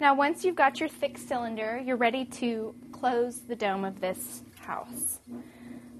Now, once you've got your thick cylinder, you're ready to close the dome of this house.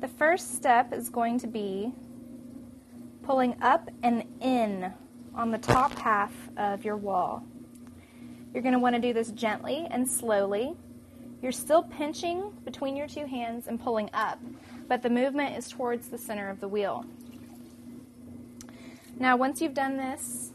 The first step is going to be pulling up and in on the top half of your wall. You're going to want to do this gently and slowly. You're still pinching between your two hands and pulling up, but the movement is towards the center of the wheel. Now, once you've done this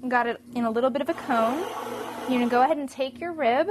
and got it in a little bit of a cone, you're going to go ahead and take your rib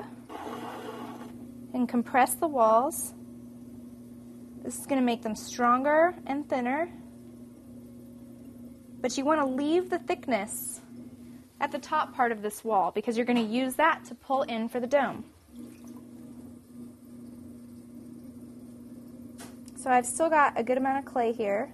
and compress the walls. This is going to make them stronger and thinner. But you want to leave the thickness at the top part of this wall because you're going to use that to pull in for the dome. So I've still got a good amount of clay here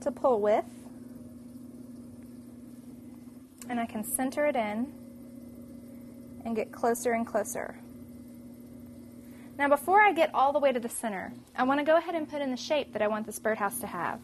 to pull with. And I can center it in and get closer and closer. Now before I get all the way to the center, I want to go ahead and put in the shape that I want this birdhouse to have.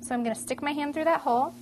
So I'm going to stick my hand through that hole,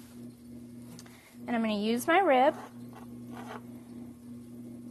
and I'm going to use my rib.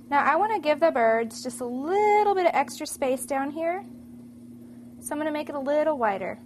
Now I want to give the birds just a little bit of extra space down here, so I'm going to make it a little wider.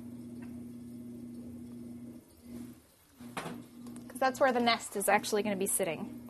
Because that's where the nest is actually going to be sitting.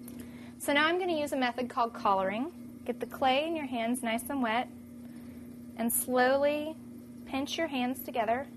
So now I'm going to use a method called collaring. Get the clay in your hands nice and wet, and slowly pinch your hands together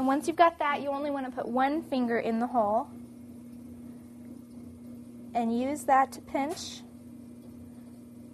And once you've got that, you only want to put one finger in the hole and use that to pinch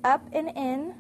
up and in.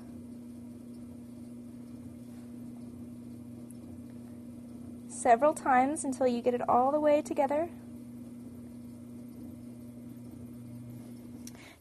Several times until you get it all the way together.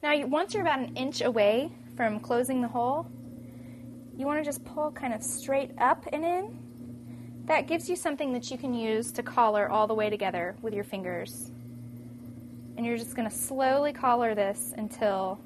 Now, once you're about an inch away from closing the hole, you want to just pull kind of straight up and in. That gives you something that you can use to collar all the way together with your fingers. And you're just going to slowly collar this until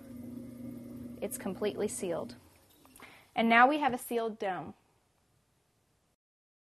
it's completely sealed. And now we have a sealed dome.